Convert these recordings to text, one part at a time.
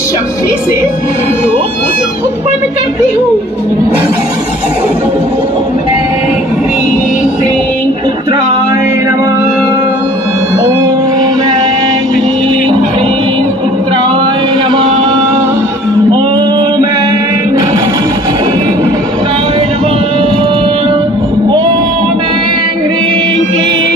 शक्ति से दो पुत्र उत्पन्न करती हूँ।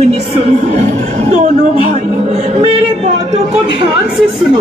शुंभ निशुंभ दोनों भाई, मेरे बातों को ध्यान से सुनो।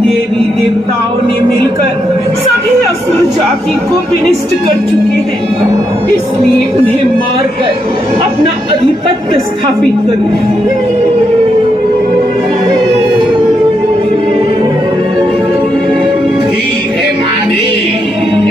देवी देवताओं ने मिलकर सभी असुर जाति को विनिष्ट कर चुके हैं। इसलिए उन्हें मारकर अपना अधिपत्य स्थापित करो।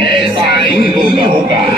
ऐसा ही होगा।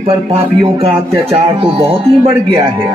पर पापियों का अत्याचार तो बहुत ही बढ़ गया है।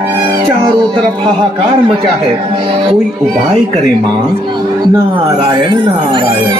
चारों तरफ़ हाहाकार मचा है। कोई उपाय करे माँ? नारायण नारायण।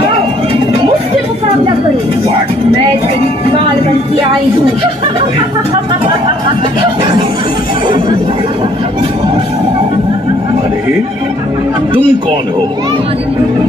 हो? काल बन के आई हूँ अरे तुम कौन हो?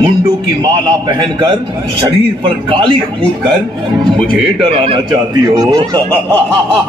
मुंडों की माला पहनकर शरीर पर काली कूद कर मुझे डराना चाहती हो?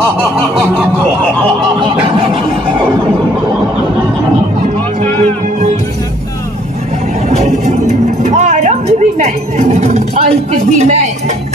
आरंभ भी मैं अंत भी मैं।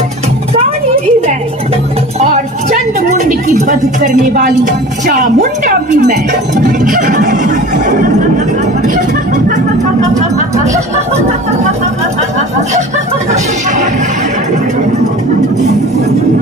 बध करने वाली चामुंडा भी मैं।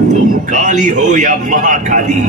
तुम काली हो या महाकाली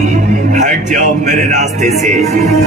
हट जाओ मेरे रास्ते से।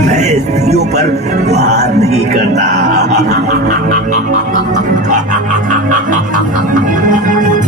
मैं स्त्रियों पर वार नहीं करता।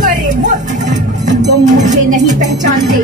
अरे तुम मुझे नहीं पहचानते।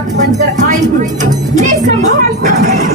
तेरी मौत बनकर आई हूँ ले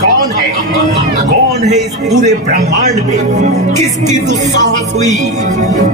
कौन है? कौन है इस पूरे ब्रह्मांड में? किसकी दुस्साहस हुई?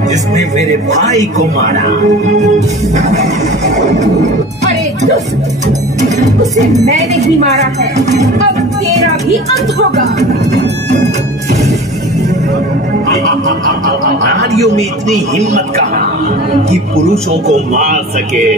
जिसने मेरे भाई को मारा। अरे उसे मैंने ही मारा है। अब तेरा भी अंत होगा। नारियों में इतनी हिम्मत कहा कि पुरुषों को मार सके?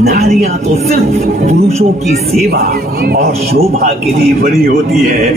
नारियाँ तो सिर्फ़ पुरुषों की सेवा और शोभा के लिए बनी होती है।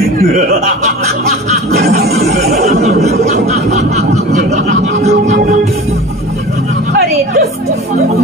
अरे दुष्ट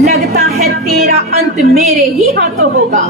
लगता है तेरा अंत मेरे ही हाथों होगा।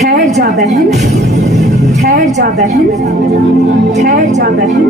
ठहर जा बहन ठहर जा बहन ठहर जा बहन।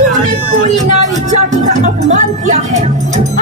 तूने पूरी नारी जाति का अपमान किया है।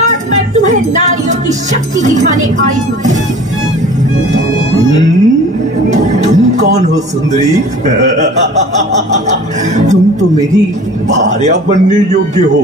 आज मैं तुम्हें नारियों की शक्ति दिखाने आई हूँ। तुम कौन हो, सुंदरी? तुम तो मेरी भार्या बनने योग्य हो।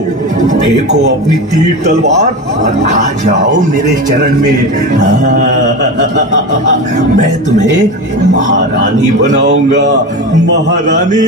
देखो अपनी तीर तलवार और आ जाओ मेरे चरण में। मैं तुम्हें महारानी बनाऊँगा। महारानी।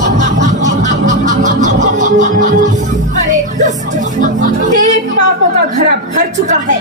अरे घड़ा भर चुका है।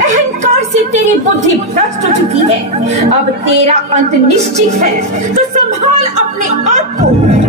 अहंकार से तेरी बुद्धि भ्रष्ट हो चुकी है। अब तेरा अंत निश्चित है। तो संभाल अपने आप को।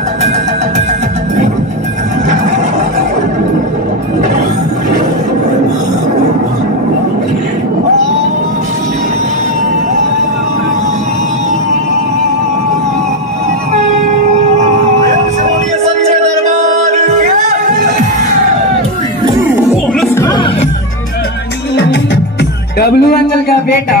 का बेटा,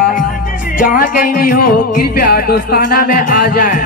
जहाँ कहीं भी हो, कृपया दोस्ताना में आ जाए।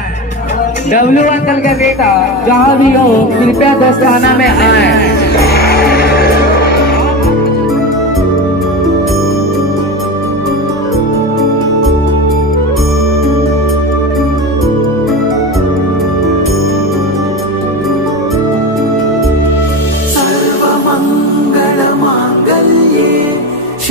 डब्लू अंकल का बेटा, जहाँ भी हो, कृपया दोस्ताना में आए।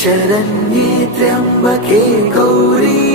शरण्ये त्र्यम्बके गौरी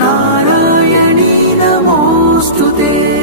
नारायणी नमोऽस्तु ते